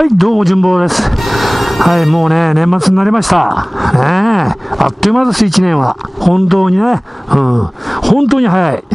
はい、どうも、順坊です。はい、もうね、年末になりました。ねえ、あっという間です、1年は。本当にね、うん、本当に早い。え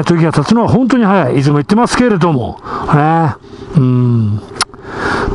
ー時が経つのは本当に早い。いつも言ってますけれども。ねえ、うん。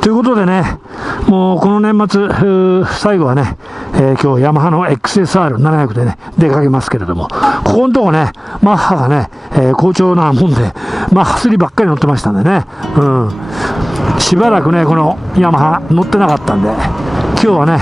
ということでね、もうこの年末、最後はね、えー今日ヤマハの XSR700 でね、出かけますけれども、ここのとこね、マッハがね、えー好調なもんで、マッハ3ばっかり乗ってましたんでね、うん。しばらくね、このヤマハ乗ってなかったんで、今日はね、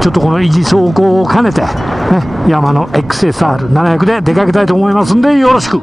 ちょっとこの維持走行を兼ねて、ね、ヤマの XSR700 で出かけたいと思いますんで、よろしく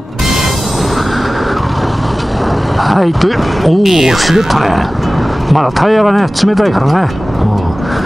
はい、という、おお、滑ったね。まだタイヤがね、冷たいからね、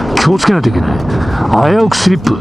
うん、気をつけないといけない。危うくスリップ。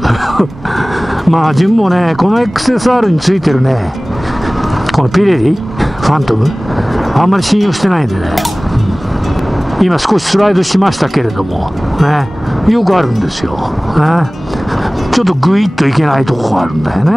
まあ、順もね、この XSR についてるね、このピレリ、ファントム、あんまり信用してないんでね、今少しスライドしましたけれども、ね、よくあるんですよ。ね、ちょっとグイッといけないとこがあるんだよね。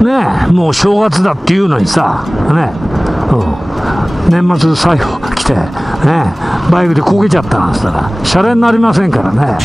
うん。ね、もう正月だっていうのにさ、ね、うん、年末最後来て、ね、バイクで焦げちゃったなんつったら、シャレになりませんからね、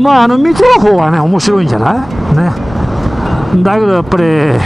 まあ、あの見てる方はね、面白いんじゃない？ね。だけどやっぱり、ね、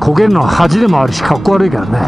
焦げるのは恥でもあるし、かっこ悪いからね、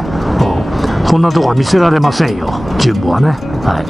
こんなとこは見せられませんよ、順部はね。はい。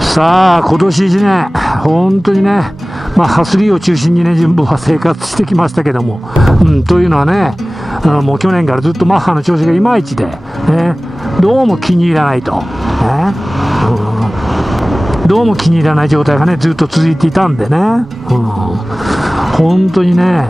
さあ、今年1年、本当にね、まあ、ハスリーを中心にね、順部は生活してきましたけども、うん、というのはね、うんもう去年からずっとマッハの調子がいまいちで、ね、どうも気に入らないと、ね。うん、どうも気に入らない状態がね、ずっと続いていたんでね、うん、本当にね、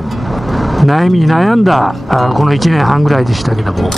悩みに悩んだあこの1年半ぐらいでしたけども、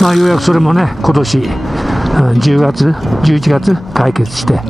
まあ、ようやくそれもね、今年、うん10月、11月解決して、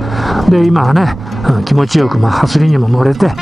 で今はね、うん気持ちよく、まあ、ハスリにも乗れて、ね。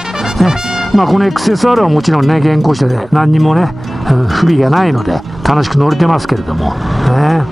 まあ、この XSR はもちろんね、現行車で何にもね、うん不備がないので、楽しく乗れてますけれども、ね。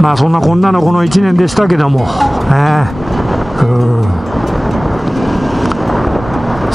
まあそんなこんなのこの1年でしたけども、ね。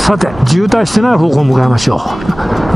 さて、渋滞してない方向を向かいましょ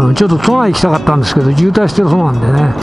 う、うんちょっと都内行きたかったんですけど、渋滞してるそうなんでね、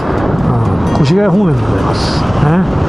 うん越谷方面向かいます。ね。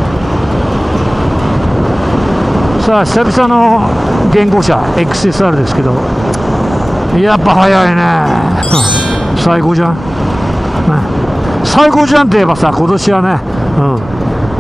さあ、久々の現行車、XSR ですけど、やっぱ早いね、うん最高じゃん、ね。最高じゃんって言えばさ、今年はね、うん、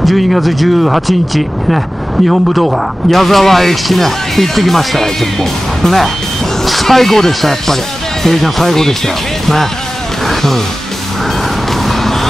12月18日、ね、日本武道館、矢沢永吉ね、行ってきましたよ、全部。ね、最高でした、やっぱり。A ちゃん最高でしたよ。ね。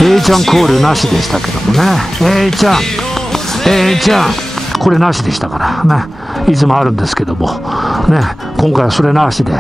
うん。A ちゃんコールなしでしたけどもね。A ちゃん、A ちゃん、これなしでしたからね。いつもあるんですけども、ね、今回はそれなしで、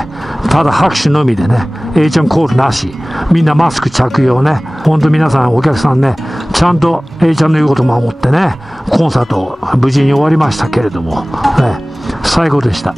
ただ拍手のみでね、A ちゃんコールなし、みんなマスク着用ね、本当皆さん、お客さんね、ちゃんと A ちゃんの言うことを守ってね、コンサート無事に終わりましたけれども、ね、最高でした。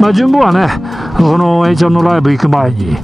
まあ、順坊はね、この A ちゃんのライブ行く前に、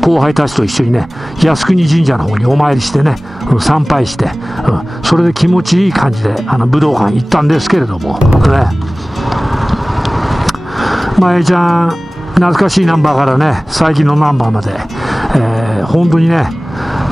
後輩たちと一緒にね、靖国神社の方にお参りしてね、参拝して、うんそれで気持ちいい感じで、あの武道館行ったんですけれども、ね、まあ、A ちゃん、懐かしいナンバーからね、最近のナンバーまで、えー本当にね、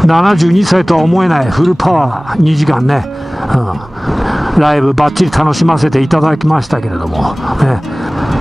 72歳とは思えないフルパワー2時間ね、うん、ライブばっちり楽しませていただきましたけれども、ね、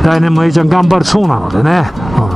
来年も A ちゃん頑張るそうなのでね、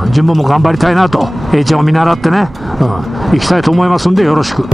うん、順番も頑張りたいなと、A ちゃんを見習ってね、うん、行きたいと思いますんで、よろしく。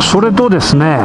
それとですね、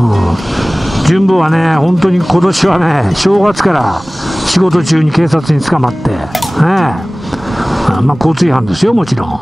うん、順部はね、本当に今年はね、正月から仕事中に警察に捕まって、ね、まあ、交通違反ですよ、もちろん。ね。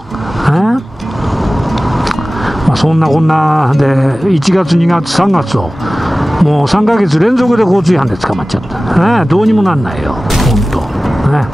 まあ、そんなこんなで、1月、2月、3月を、もう3ヶ月連続で交通違反で捕まっちゃった。ね、どうにもなんないよ、本当。ね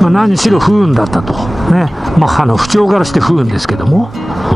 まあ、何しろ不運だったと、ねマッハの不調からして不運ですけども、う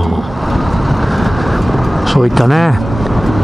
ん。そういったね、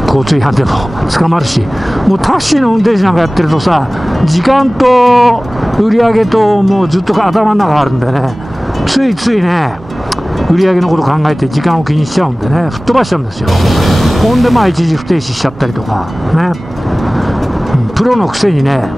交通違反でも捕まるし、もうタクシーの運転手なんかやってるとさ、時間と売り上げと、もうずっと頭の中あるんでね、ついついね、売り上げのこと考えて時間を気にしちゃうんでね、吹っ飛ばしちゃうんですよ。ほんで、まあ、一時不停止しちゃったりとか、ね、うんプロのくせにね、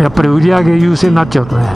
やっぱり売り上げ優先になっちゃうとね、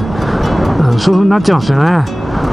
うん、そういうふうになっちゃうんですよね。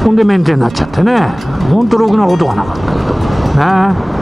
ほんでメンテになっちゃってねほんとろくなことがなかった。ね。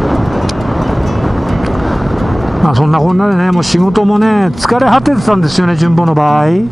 まあそんなこんなでねもう仕事もね疲れ果ててたんですよね順保の場合、うん、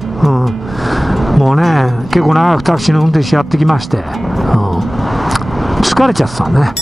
もうね結構長くタクシーの運転手やってきまして、うん、疲れちゃってたね。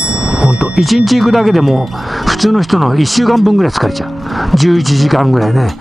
本当1日行くだけでも普通の人の1週間分ぐらい疲れちゃう。11時間ぐらいね、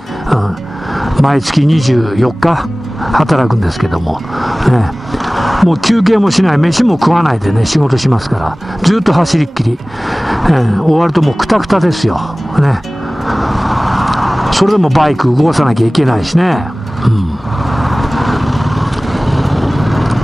うん、毎月24日働くんですけども、ね、もう休憩もしない。飯も食わないでね仕事しますから。ずっと走りっきり、えー、終わるともうくたくたですよ。ね。それでもバイク動かさなきゃいけないしね。うん。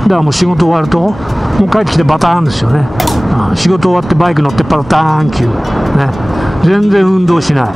だからもう仕事終わるともう帰ってきてバターンですよね、うん、仕事終わってバイク乗ってバターン級ね。全然運動しない、ね、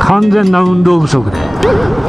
完全な運動不足で。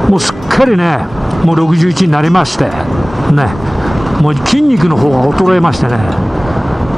もうすっかりねもう61になりまして。ね。もう筋肉の方が衰えましてね。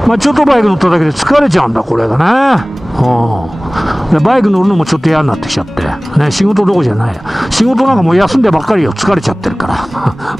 まあ、ちょっとバイク乗っただけで疲れちゃうんだこれがね、うん、でバイク乗るのもちょっと嫌になってきちゃって、ね、仕事どころじゃない仕事なんかもう休んでばっかりよ。疲れちゃってるから。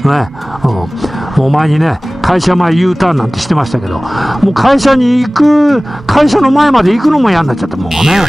ね、うん、もう前にね会社前 U ターンなんてしてましたけどもう会社に行く会社の前まで行くのも嫌になっちゃってもうね。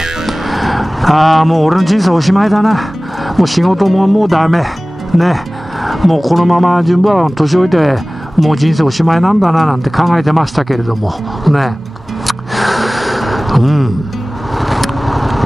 ああもう俺の人生おしまいだな。もう仕事ももうダメ。ね。もうこのまま順番年老いてもう人生おしまいなんだななんて考えてましたけれども。ね。うん。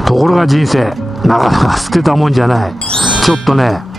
ところが人生なかなか捨てたもんじゃない。ちょっとね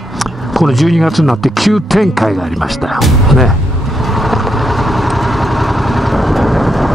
この12月になって急展開がありましたよ。ね。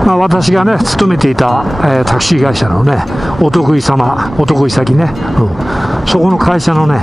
まあ、私がね勤めていた、えー、タクシー会社のねお得意様お得意先ね、うん、そこの会社のね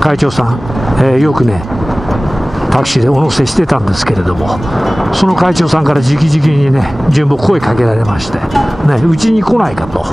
会長さん、えー、よくねタクシーでお乗せしてたんですけれどもその会長さんから直々にね順番声かけられましてうち、に来ないかと、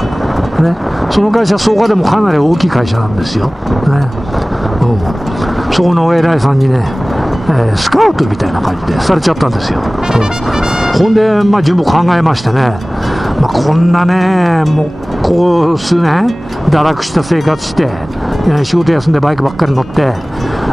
ね、その会社相場でもかなり大きい会社なんですよ、ね。うん、そこのお偉いさんにね、えー、スカウトみたいな感じでされちゃったんですよ、うん、ほんで、まあ、順番考えましてね、まあ、こんなねもうこう数年堕落した生活して、仕事休んでバイクばっかり乗って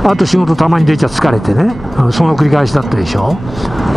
あと仕事たまに出ちゃ疲れてね、うんその繰り返しだったでしょ、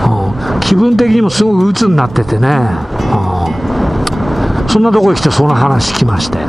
うん、気分的にもすごく鬱になっててね、うん、そんなとこへ来てその話聞きまして、ね、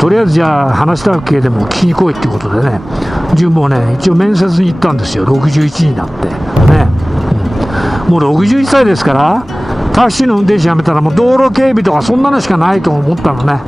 とりあえずじゃあ話したわけでも聞きに来いっていうことでね。順もね一応面接に行ったんですよ。61になって。ね、もう61歳ですからタクシーの運転手辞めたらもう道路警備とかそんなのしかないと思ったのね、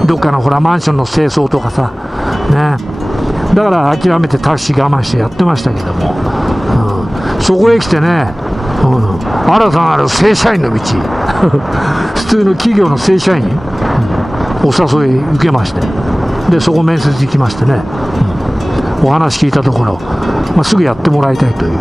うん、どっかのほらマンションの清掃とかさ。ね。だから諦めてタクシー我慢してやってましたけども、うん、そこへ来てね、うん、新たなる正社員の道。普通の企業の正社員、お誘い受けまして。でそこ面接行きましてね、うん、お話聞いたところ、まあ、すぐやってもらいたいという。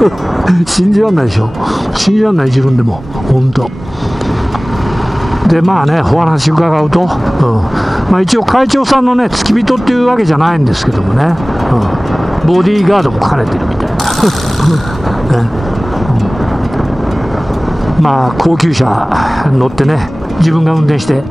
信じらんないでしょ。信じらんない自分でも本当。でまあねお話伺うと、うん。まあ、一応会長さんのね付き人っていうわけじゃないんですけどもね、うん、ボディーガードも兼ねてるみたいな、ね。うん、まあ高級車乗ってね自分が運転して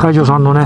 会長さんのね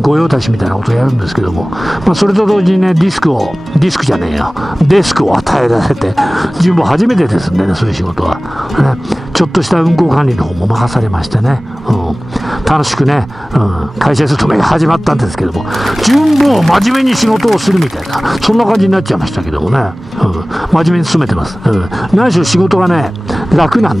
御用達みたいなことをやるんですけども、まあ、それと同時にねディスクをディスクじゃねえよ。デスクを与えられて自分も初めてですんでねそういう仕事は、ね、ちょっとした運行管理の方も任されましてね、うん、楽しくね、うん、会社勤めが始まったんですけども。順を真面目に仕事をするみたいなそんな感じになっちゃいましたけどもね、うん、真面目に勤めてます、うん、何しろ仕事がね楽なん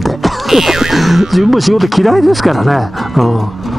で。自分も仕事嫌いですからね、うん。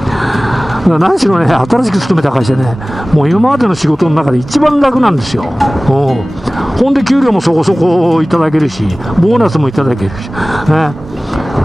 何しろね、新しく勤めた会社ね、もう今までの仕事の中で一番楽なんですよ。うん、ほんで給料もそこそこいただけるし、ボーナスもいただけるし、ね、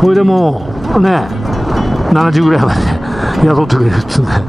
それでもうね、70ぐらいまで 雇ってくれるっつうんで、ね、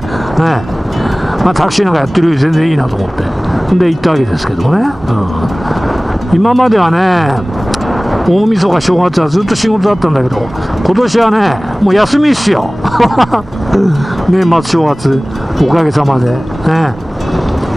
まあ、タクシーなんかやってるより全然いいなと思って、で行ったわけですけどもね、うん、今まではね、大晦日正月はずっと仕事だったんだけど今年はねもう休みっすよ。年末正月おかげさまで。ね。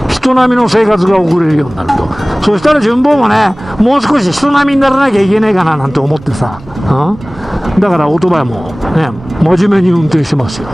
人並みの生活が送れるようになると。そしたら順坊もねもう少し人並みにならなきゃいけないかななんて思ってさ、うん、だからオートバイもね真面目に運転してますよ。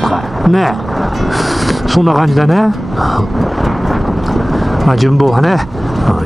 今回。ね。そんな感じでね。まあ、順坊がね、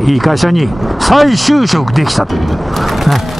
いい会社に再就職できたという、ね、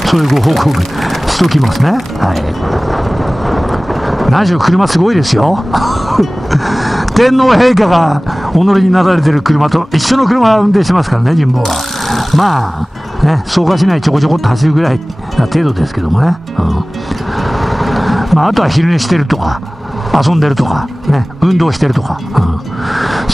そういうご報告しときますね。はい。何しろ車すごいですよ。天皇陛下が己になられてる車と一緒の車を運転してますからね、神保は。まあ、ね、そうかしないちょこちょこっと走るぐらいな程度ですけどもね。うんまあ、あとは昼寝してるとか、遊んでるとか、ね、運動してるとか、うん、好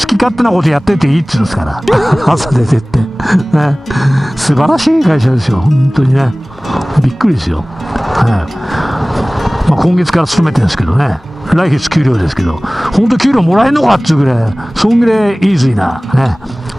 き勝手なことやってていいっつうんですから、朝出てって、ね、素晴らしい会社ですよ、本当にね、びっくりですよ。はいまあ、今月から勤めてるんですけどね、来月給料ですけど、本当給料もらえるのかっつうぐらい、そんぐらいイーズイな、ね、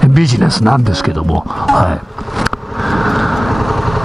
ビジネスなんですけども、は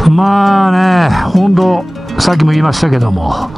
い。まあね、本当、さっきも言いましたけども、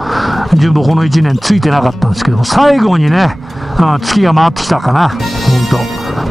順保この1年ついてなかったんですけども、最後にね、あ月が回ってきたかな、本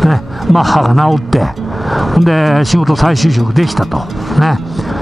当、ね、マッハが治って、ほんで、仕事再就職できたと、ね、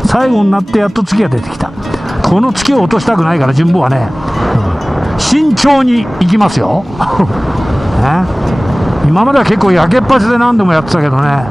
最後になってやっと月が出てきた。この月を落としたくないから、順保はね、うん、慎重に行きますよ。ね、今までは結構焼けっぱちで何度もやってたけどね、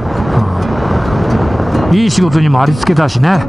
うん、いい仕事にもありつけたしね、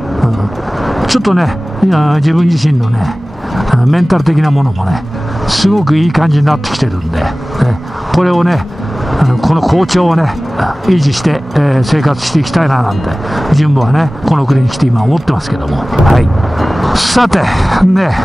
うん、ちょっとね、自分自身のね、メンタル的なものもね、すごくいい感じになってきてるんで、ね、これをね、この好調をね、維持して、え、生活していきたいななんて、順部はね、この国に来て今思ってますけども。はい。さて、ね、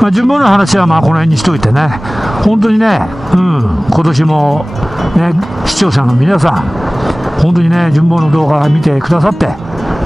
まあ、順部の話はまあこの辺にしといてね、本当にね、うん、今年も、ね、視聴者の皆さん、本当にね、順部の動画見てくださって、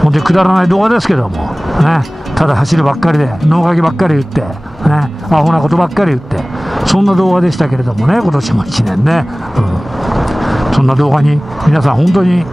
本当にくだらない動画ですけども、ね、ただ走るばっかりで、脳書きばっかり言って、ね、アホなことばっかり言って、そんな動画でしたけれどもね、今年も1年ね、うん、そんな動画に皆さん本当にね、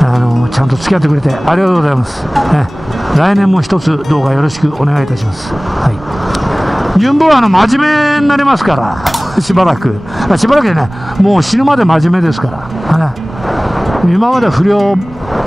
あのちゃんと付き合ってくれてありがとうございます。ね、来年も一つ動画よろしくお願いいたします。はい。順番はあの真面目になりますから、しばらく。しばらくでね、もう死ぬまで真面目ですから。ね、今まで不良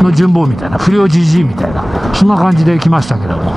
の順坊みたいな、不良じじいみたいな、そんな感じで来ましたけども、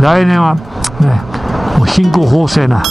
来年は、ね、もう貧困法制な、ね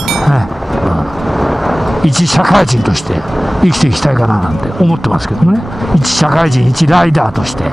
うん、一社会人として生きていきたいかななんて思ってますけどね、一社会人、一ライダーとして、うん、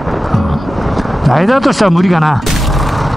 ライダーとしては無理かな。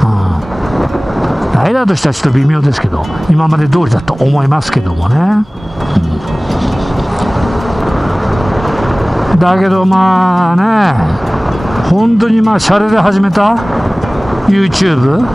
うん、ライダーとしてはちょっと微妙ですけど、今まで通りだと思いますけどもね。うん、だけどまあね、本当にまあ、シャレで始めた？YouTube、ね、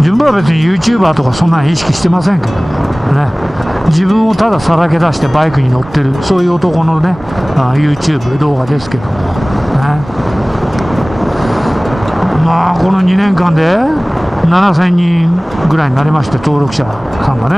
自分は別に YouTuber とかそんなに意識してませんけどね、自分をたださらけ出してバイクに乗ってる、そういう男のね、あ YouTube 動画ですけども、ね、まあ、この2年間で7000人ぐらいになりまして、登録者さんがね、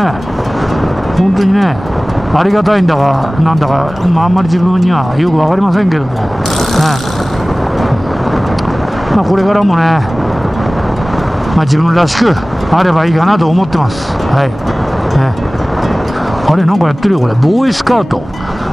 本当にね、ありがたいんだか、なんだか、まあ、あんまり自分にはよく分かりませんけども、ね、まあ、これからもね、まあ、自分らしくあればいいかなと思ってます。はい。ね、あれ、なんかやってるよ、これ。ボーイスカウト。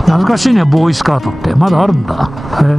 懐かしいね、ボーイスカウトって。まだあるんだへえ。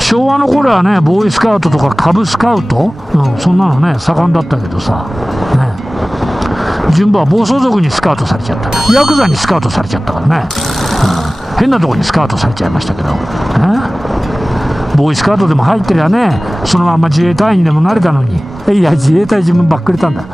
昭和の頃はね、ボーイスカウトとかカブスカウト、うん、そんなのね、盛んだったけどさ、ね、順番は暴走族にスカウトされちゃった。ヤクザにスカウトされちゃったからね。うん変なとこにスカウトされちゃいましたけど、ボーイスカートでも入ってりゃね、そのまま自衛隊員でもなれたのに、いや、自衛隊自分ばっくれたんだ、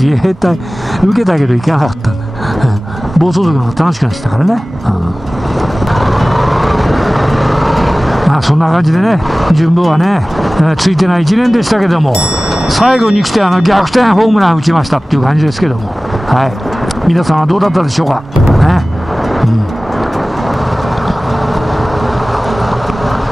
自衛隊受けたけど行けなかった。ん、暴走族の方が楽しくなってたからね。まあ、そんな感じでね、順分はね、えー、ついてない1年でしたけども、最後に来てあの逆転ホームラン打ちましたっていう感じですけども、はい、皆さんはどうだったでしょうか？ね。う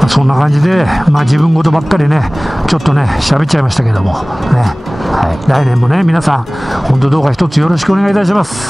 ん。そんな感じで、まあ、自分事ばっかりね、ちょっとね、喋っちゃいましたけども、ね、はい、来年もね、皆さん、本当どうか一つよろしくお願いいたします。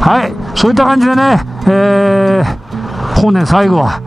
はい、そういった感じでね、えー、本年最後は、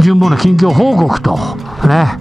順坊の近況報告と、ね、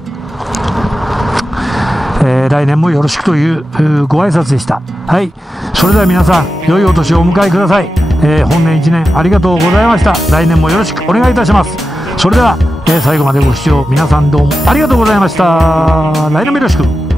えー、来年もよろしくというご挨拶でした。はい。それでは皆さん、良いお年をお迎えください。えー、本年1年ありがとうございました。来年もよろしくお願いいたします。それでは、えー、最後までご視聴皆さんどうもありがとうございました。来年もよろしく。